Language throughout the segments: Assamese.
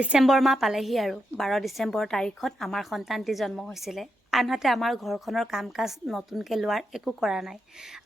ডিচেম্বৰ মাহ পালেহি আৰু। বাৰ ডিচেম্বৰ তাৰিখত আমাৰ সন্তানটি জন্ম হৈছিলে। আনহাতে আমাৰ ঘৰখনৰ কাম কাজ নতুনকৈ লোৱাৰ একো কৰা নাই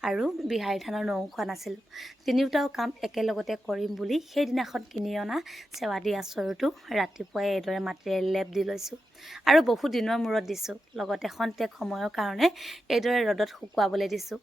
আৰু বিহাৰী ধানৰ নৌ খোৱা নাছিলোঁ। তিনিওটাও কাম একেলগতে কৰিম বুলি সেইদিনাখন কিনি অনা চেৱা দিয়া চৰুটো ৰাতিপুৱাই এইদৰে মাটিৰে লেপ দি লৈছোঁ আৰু বহু দিনৰ মূৰত দিছোঁ লগতে খন্তেক সময়ৰ কাৰণে এইদৰে ৰ'দত শুকুৱাবলৈ দিছোঁ।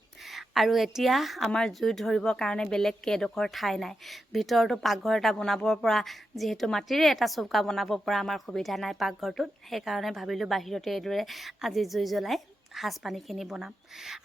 আৰু এতিয়া আমাৰ জুই ধৰিবৰ কাৰণে বেলেগ কেইডোখৰ ঠাই নাই। ভিতৰতো পাকঘৰ এটা বনাবৰ পৰা যিহেতু মাটিৰে এটা চৌকা বনাব পৰা আমাৰ সুবিধা নাই পাকঘৰটোত সেইকাৰণে ভাবিলোঁ বাহিৰতে এইদৰে আজি জুই জ্বলাই সাজ পানীখিনি বনাম।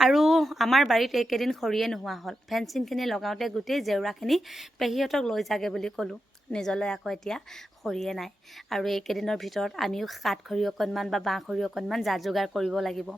আৰু আমাৰ বাৰীত এইকেইদিন খৰিয়ে নোহোৱা হ'ল। ফেঞ্চিংখিনি লগাওঁতে গোটেই জেওৰাখিনি পেহীহঁতক লৈ যাগে বুলি ক'লোঁ। নিজলৈ আকৌ এতিয়া খৰিয়ে নাই। আৰু এইকেইদিনৰ ভিতৰত আমিও কাঠ খৰি অকণমান বা বাঁহ খৰি অকণমান যা যোগাৰ কৰিব লাগিব।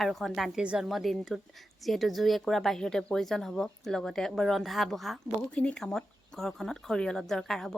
আৰু সন্তানটিৰ জন্মদিনটোত যিহেতু জুই একুৰা বাহিৰতে প্ৰয়োজন হ'ব লগতে ৰন্ধা বঢ়া বহুখিনি কামত ঘৰখনত খৰি অলপ দৰকাৰ হ'ব।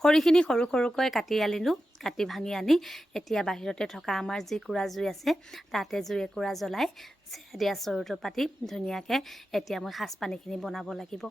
খৰিখিনি সৰু সৰুকৈ কাটি আনিলোঁ কাটি ভাঙি আনি এতিয়া বাহিৰতে থকা আমাৰ যি কুৰা জুই আছে তাতে জুই একুৰা জ্বলাই চেয়া দিয়া চৰুটো পাতি ধুনীয়াকৈ এতিয়া মই সাজ পানীখিনি বনাব লাগিব।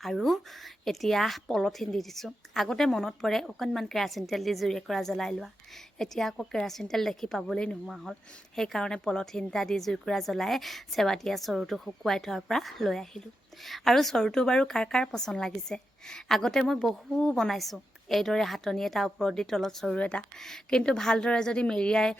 আৰু এতিয়া পলথিন দি দিছোঁ। আগতে মনত পৰে অকণমান কেৰাচিন তেল দি জুই একুৰা জ্বলাই লোৱা। এতিয়া আকৌ কেৰাচিন তেল দেখি পাবলৈ নোহোৱা হ'ল। সেইকাৰণে পলথিন এটা দি জুইকুৰা জ্বলাই চেৱা দিয়া চৰুটো শুকুৱাই থোৱাৰ পৰা লৈ আহিলোঁ। আৰু চৰুটো বাৰু কাৰ কাৰ পচন্দ লাগিছে? আগতে মই বহু বনাইছোঁ। এইদৰে হাতনি এটা ওপৰত দি তলত চৰু এটা। কিন্তু ভালদৰে যদি মেৰিয়াই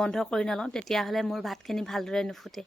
বন্ধ কৰি নলওঁ তেতিয়াহ'লে মোৰ ভাতখিনি ভালদৰে নুফুটে।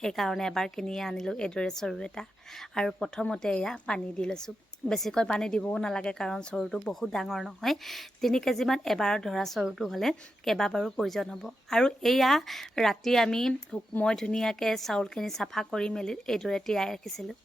সেইকাৰণে এবাৰ কিনিয়ে আনিলোঁ এইদৰে চৰু এটা। আৰু প্ৰথমতে এয়া পানী দি লৈছোঁ। বেছিকৈ পানী দিবও নালাগে কাৰণ চৰুটো বহুত ডাঙৰ নহয়। তিনি কেজিমান এবাৰত ধৰা চৰুটো হ'লে কেইবাবাৰো প্ৰয়োজন হ'ব। আৰু এয়া ৰাতি আমি মই ধুনীয়াকৈ চাউলখিনি চাফা কৰি মেলি এইদৰে তিয়াই ৰাখিছিলোঁ।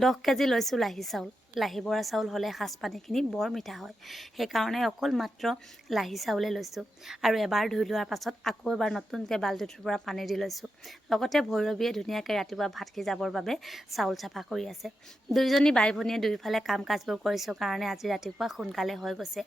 দহ কেজি লৈছোঁ লাহি চাউল। লাহি বৰা চাউল হ'লে সাজ পানীখিনি বৰ মিঠা হয়। সেইকাৰণে অকল মাত্ৰ লাহি চাউলে লৈছোঁ। আৰু এবাৰ ধুই লোৱাৰ পাছত আকৌ এবাৰ নতুনকৈ বাল্টিটোৰ পৰা পানী দি লৈছোঁ। লগতে ভৈৰৱীয়ে ধুনীয়াকৈ ৰাতিপুৱা ভাত সিজাবৰ বাবে চাউল চাফা কৰি আছে। দুইজনী বাই ভনীয়ে দুয়োফালে কাম কাজবোৰ কৰিছোঁ কাৰণে আজি ৰাতিপুৱা সোনকালে হৈ গৈছে।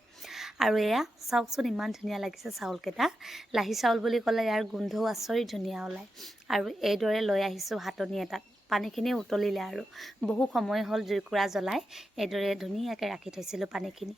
আৰু এয়া চাওকচোন ইমান ধুনীয়া লাগিছে চাউলকেইটা। লাহি চাউল বুলি ক'লে ইয়াৰ গোন্ধও আচৰিত ধুনীয়া ওলায়। আৰু এইদৰে লৈ আহিছোঁ হাতনি এটাত। পানীখিনি উতলিলে আৰু বহু সময় হ'ল জুইকুৰা জ্বলাই এইদৰে ধুনীয়াকৈ ৰাখি থৈছিলোঁ পানীখিনি।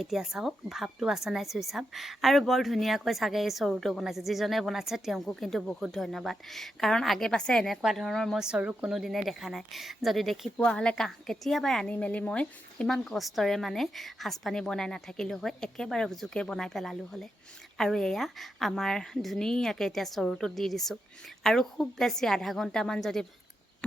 এতিয়া চাওক ভাপটো আছে নাই চুই চাম। আৰু বৰ ধুনীয়াকৈ চাগে এই চৰুটো বনাইছে যিজনে বনাইছে তেওঁকো কিন্তু বহুত ধন্যবাদ। কাৰণ আগে পাছে এনেকুৱা ধৰণৰ মই চৰু কোনোদিনে দেখা নাই। যদি দেখি পোৱা হ'লে কাহ কেতিয়াবাই আনি মেলি মই ইমান কষ্টৰে মানে সাজপানী বনাই নাথাকিলোঁ হয় একেবাৰে জোকে বনাই পেলালোঁ হ'লে। আৰু এয়া আমাৰ ধুনীয়াকৈ এতিয়া চৰুটোত দি দিছোঁ। আৰু খুব বেছি আধা ঘণ্টামান যদি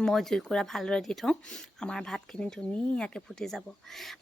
মই জুইকুৰা ভালদৰে দি থওঁ আমাৰ ভাতখিনি ধুনীয়াকৈ ফুটি যাব।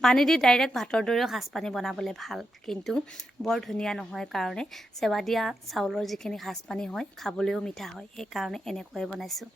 পানী দি ডাইৰেক্ট ভাতৰ দৰেও সাজপানী বনাবলৈ ভাল কিন্তু বৰ ধুনীয়া নহয় কাৰণে চেৱা দিয়া চাউলৰ যিখিনি সাজপানী হয় খাবলৈও মিঠা হয় সেইকাৰণে এনেকৈয়ে বনাইছোঁ।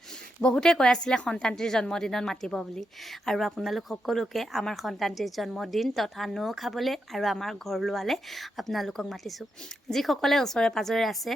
বহুতে কৈ আছিলে সন্তানটিৰ জন্মদিনত মাতিব বুলি আৰু আপোনালোক সকলোকে আমাৰ সন্তানটিৰ জন্মদিন তথা নৌ খাবলৈ আৰু আমাৰ ঘৰ লোৱালে আপোনালোকক মাতিছোঁ। যিসকলে ওচৰে পাঁজৰে আছে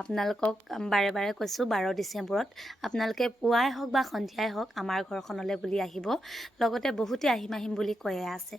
আপোনালোকক বাৰে বাৰে কৈছোঁ বাৰ ডিচেম্বৰত আপোনালোকে পুৱাই হওক বা সন্ধিয়াই হওক আমাৰ ঘৰখনলৈ বুলি আহিব। লগতে বহুতে আহিম আহিম বুলি কৈয়ে আছে।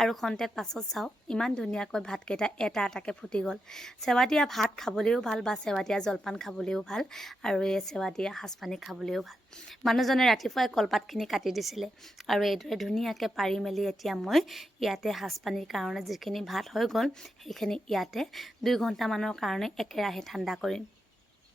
আৰু খন্তেক পাছত চাওক ইমান ধুনীয়াকৈ ভাতকেইটা এটা এটাকৈ ফুটি গ'ল। চেৱা দিয়া ভাত খাবলৈও ভাল বা চেৱা দিয়া জলপান খাবলৈও ভাল আৰু এই চেৱা দিয়া সাজপানী খাবলৈও ভাল। মানুহজনে ৰাতিপুৱাই কলপাতখিনি কাটি দিছিলে আৰু এইদৰে ধুনীয়াকৈ পাৰি মেলি এতিয়া মই ইয়াতে সাজপানীৰ কাৰণে যিখিনি ভাত হৈ গ'ল সেইখিনি ইয়াতে দুই ঘণ্টামানৰ কাৰণে একেৰাহে ঠাণ্ডা কৰিম।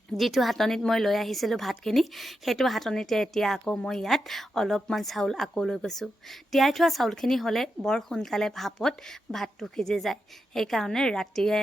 যিটো হাতনিত মই লৈ আহিছিলোঁ ভাতখিনি সেইটো হাতনিতে এতিয়া আকৌ মই ইয়াত অলপমান চাউল আকৌ লৈ গৈছোঁ। তিয়াই থোৱা চাউলখিনি হ'লে বৰ সোনকালে ভাপত ভাতটো সিজি যায়। সেইকাৰণে ৰাতিয়ে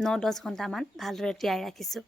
ন দহ ঘণ্টামান ভালদৰে তিয়াই ৰাখিছোঁ।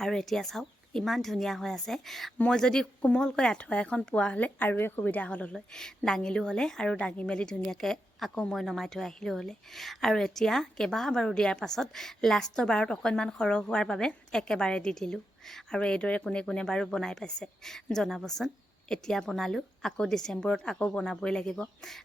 আৰু এতিয়া চাওক ইমান ধুনীয়া হৈ আছে। মই যদি কোমলকৈ আঁঠুৱা এখন পোৱা হ'লে আৰুৱে সুবিধা হ'ল হ'লে দাঙিলোঁ হ'লে আৰু দাঙি মেলি ধুনীয়াকৈ আকৌ মই নমাই থৈ আহিলোঁ হ'লে। আৰু এতিয়া কেইবাবাৰো দিয়াৰ পাছত লাষ্টৰ বাৰত অকণমান সৰহ হোৱাৰ বাবে একেবাৰে দি দিলোঁ। আৰু এইদৰে কোনে কোনে বাৰু বনাই পাইছে জনাবচোন। এতিয়া বনালোঁ। আকৌ ডিচেম্বৰত আকৌ বনাবই লাগিব।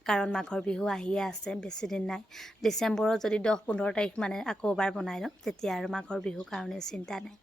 কাৰণ মাঘৰ বিহু আহিয়ে আছে বেছিদিন নাই। ডিচেম্বৰত যদি দহ পোন্ধৰ তাৰিখ মানে আকৌ এবাৰ বনাই লওঁ তেতিয়া আৰু মাঘৰ বিহুৰ কাৰণেও চিন্তা নাই।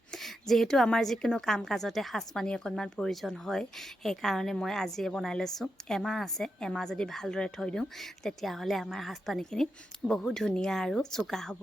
যিহেতু আমাৰ যিকোনো কাম কাজতে সাজপানী অকণমান প্ৰয়োজন হয় সেইকাৰণে মই আজিয়ে বনাই লৈছোঁ। এমাহ আছে এমাহ যদি ভালদৰে থৈ দিওঁ তেতিয়াহ'লে আমাৰ সাজপানীখিনি বহুত ধুনীয়া আৰু চোকা হ'ব।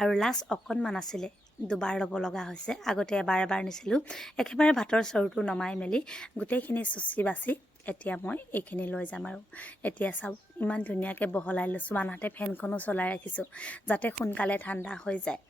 আৰু লাষ্ট অকণমান আছিলে দুবাৰ ল'ব লগা হৈছে। আগতে এবাৰ এবাৰ নিছিলোঁ। একেবাৰে ভাতৰ চৰুটো নমাই মেলি গোটেইখিনি চুচি বাচি এতিয়া মই এইখিনি লৈ যাম আৰু। এতিয়া চাওক ইমান ধুনীয়াকৈ বহলাই লৈছোঁ। আনহাতে ফেনখনো চলাই ৰাখিছোঁ যাতে সোনকালে ঠাণ্ডা হৈ যায়।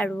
আৰু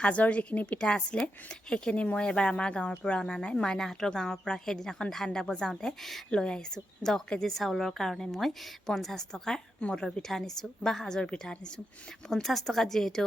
সাজৰ যিখিনি পিঠা আছিলে সেইখিনি মই এবাৰ আমাৰ গাঁৱৰ পৰা অনা নাই। মাইনাহঁতৰ গাঁৱৰ পৰা সেইদিনাখন ধান দাব যাওঁতে লৈ আহিছোঁ। দহ কেজি চাউলৰ কাৰণে মই পঞ্চাছ টকাৰ মটৰ পিঠা আনিছোঁ বা সাজৰ পিঠা আনিছোঁ। পঞ্চাছ টকাত যিহেতু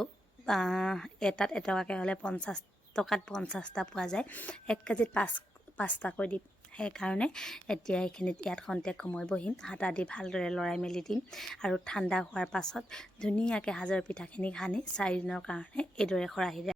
এটাত এটকাকৈ হ'লে পঞ্চাছ টকাত পঞ্চাছটা পোৱা যায়। এক কেজিত পাঁচ পাঁচটাকৈ দিম। সেইকাৰণে এতিয়া এইখিনিত ইয়াত খন্তেক সময় বহিম হাতা দি ভালদৰে লৰাই মেলি দিম। আৰু ঠাণ্ডা হোৱাৰ পাছত ধুনীয়াকৈ সাজৰ পিঠাখিনি সানি চাৰিদিনৰ কাৰণে এইদৰে খৰাহিৰে